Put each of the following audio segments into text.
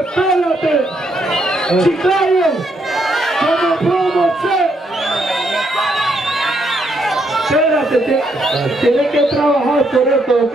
espérate. Chiclayo, como promoción. Espérate, te- tienes que trabajar por esto, ¿ok?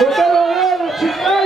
Yo quiero ver a Chiclayo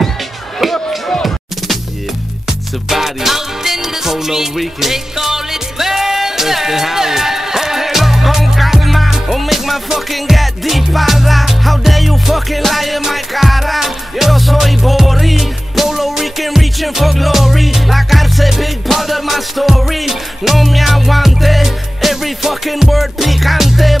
it's a body. Out in the Polo street, Rican. they call it Thurston Howard. murder. con calma o make my fucking get disparar. How dare you fucking lie in my cara? Yo soy Bori, Polo Rican reaching for glory. La cárcel, big part of my story. No me aguante, every fucking word picante.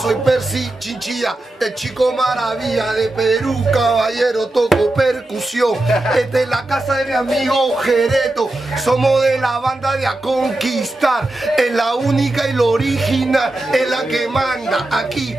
Soy Percy Chinchilla, el chico maravilla de Perú, caballero, toco percusión. Esta es la casa de mi amigo Jereto, somos de la banda de A Conquistar. Es la única y la original, es la que manda aquí,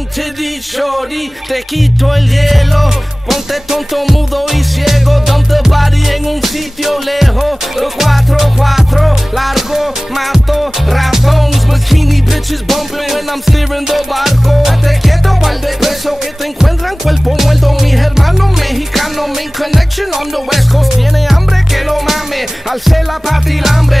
shorty. Te quito el hielo, ponte tonto, mudo y ciego. Dump the body en un sitio lejos. Los cuatro, cuatro, largo, mato, ratones. Bikini bitches bumping when I'm steering the barco. Te quieto, par de peso que te encuentran cuerpo muerto. Mis hermanos mexicanos, main connection on the west coast. Tiene hambre que lo mame, alcé la patilambre.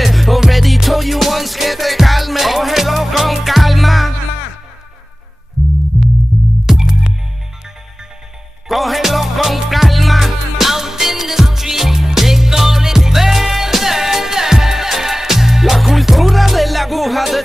Already told you once que te calme. Cógelo con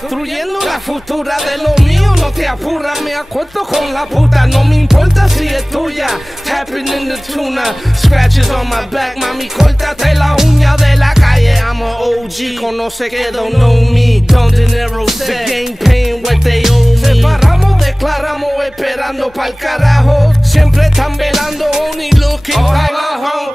destruyendo la futura de lo mío. No te apura, me acuerdo con la puta. No me importa si es tuya. Tapping in the tuna. Scratches on my back, mami, córtate la uña de la calle. I'm a OG. Conoce que don't know me. Don dinero. The game paying what they owe me. Separamos, declaramos, esperando pa'l carajo. Siempre están velando, only looking para abajo.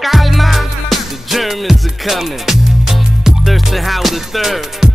Calma. The Germans are coming. Thurston Howard III.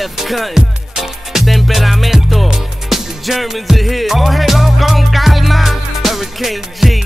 Cógelo con Cutting. Temperamento. The Germans are here. Oh, Cógelo con calma. Hurricane G.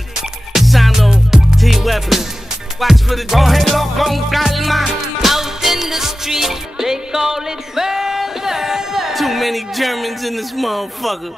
Sano. T Weapons. Watch for the oh, Cógelo con calma. Out in the street, they call it murder. Too many Germans in this motherfucker.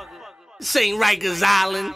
This ain't Rikers Island.